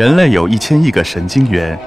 人类有一千亿个神经元，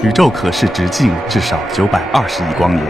宇宙可视直径至少九百二十亿光年。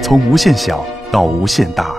从无限小到无限大，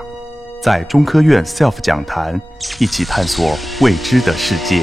在中科院 SELF 讲坛一起探索未知的世界。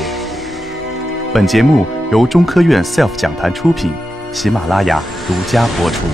本节目由中科院 SELF 讲坛出品，喜马拉雅独家播出。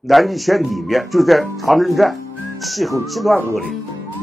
南极圈里面就在长城站，气候极端恶劣。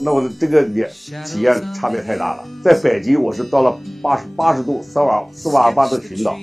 那我的这个脸体验差别太大了。在北极，我是到了八十八十度斯瓦斯瓦尔巴特群岛；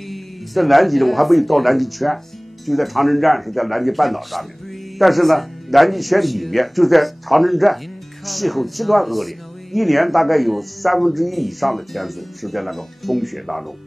在南极呢，我还没有到南极圈，就在长城站，是在南极半岛上面。但是呢，南极圈里面就在长城站，气候极端恶劣，一年大概有三分之一以上的天数是在那个风雪当中。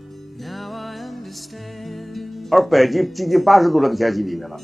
而北极接近八十度那个天气里面呢？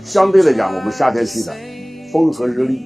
相对来讲，我们夏天去的风和日丽，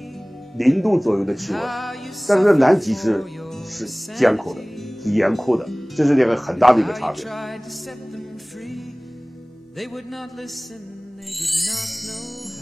零度左右的气温，但是南极是是艰苦的，是严酷的，这是两个很大的一个差别。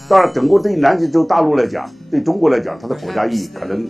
当然，整个对于南极洲大陆来讲，对中国来讲，它的国家意义可能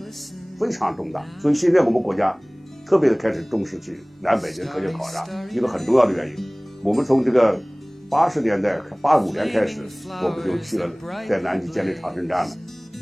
非常重大。所以现在我们国家特别的开始重视去南北极科学考察，一个很重要的原因，我们从这个。八十年代八五年开始，我们就去了在南极建立长城站了。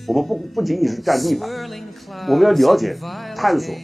我们不不仅仅是占地盘，我们要了解、探索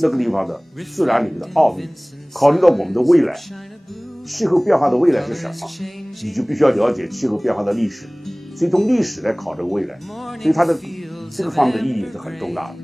那个地方的自然里面的奥秘。考虑到我们的未来，气候变化的未来是什么，你就必须要了解气候变化的历史。所以从历史来考证未来，所以它的这个方面的意义是很重大的。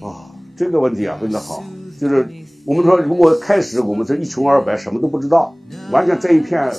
哦，这个问题啊，问得好，就是。我们说，如果开始我们这一穷二白，什么都不知道，完全在一片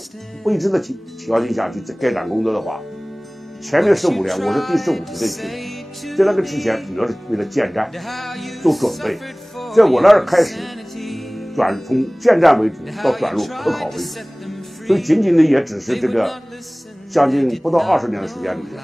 未知的情条件下去开展工作的话，前面十五年我是第十五支队去的，在那个之前主要是为了建站做准备，在我那儿开始转从建站为主到转入科考为主，所以仅仅的也只是这个将近不到二十年的时间里面，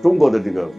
中国的这个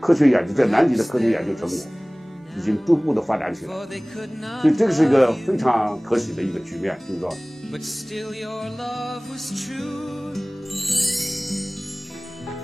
科学研究在南极的科学研究成果。已经逐步的发展起来，所以这个是一个非常可喜的一个局面，就是说。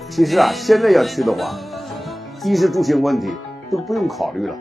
其实啊，现在要去的话，衣食住行问题都不用考虑了，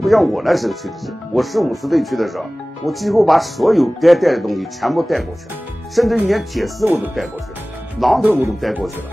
不像我那时候去的时候，我十五十岁去的时候，我几乎把所有该带的东西全部带过去了，甚至于连铁丝我都带过去了，榔头我都带过去了。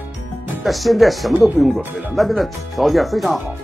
但现在什么都不用准备了，那边的条件非常好，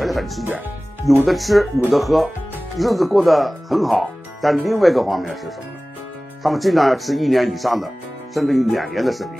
而且很齐全。有的吃，有的喝，日子过得很好。但另外一个方面是什么呢？他们经常要吃一年以上的，甚至于两年的食品，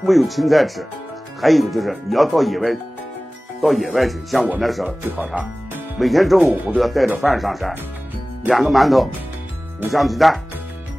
没有青菜吃。还有一个就是你要到野外，到野外去，像我那时候去考察，每天中午我都要带着饭上山，两个馒头，五香鸡蛋，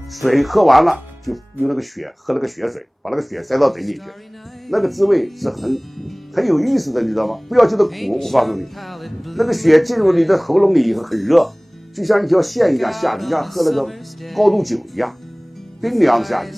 水喝完了就用那个血喝那个血水，把那个血塞到嘴里去，那个滋味是很。很有意思的，你知道吗？不要觉得苦，我告诉你，那个血进入你的喉咙里以后很热，就像一条线一样下去，像喝那个高度酒一样，冰凉的下去，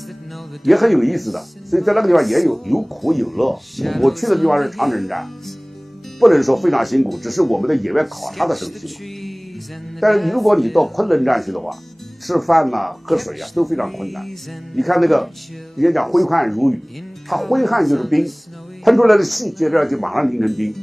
也很有意思的。所以在那个地方也有有苦有乐。我去的地方是长城站，不能说非常辛苦，只是我们的野外考察的时候辛苦。但是如果你到昆仑站去的话，吃饭呐、喝水呀都非常困难。你看那个人家讲挥汗如雨，他挥汗就是冰。喷出来的气，接着就马上凝成冰，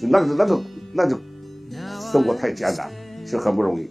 就那个那个那就生活太艰难，是很不容易。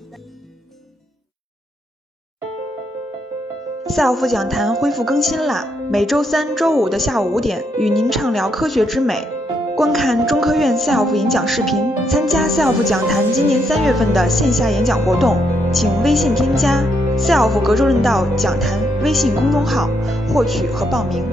赛奥夫讲坛恢复更新啦，每周三、周五的下午五点，与您畅聊科学之美。观看中科院 SELF 演讲视频，参加 SELF 讲坛今年三月份的线下演讲活动，请微信添加 SELF 格州论道讲坛微信公众号，获取和报名。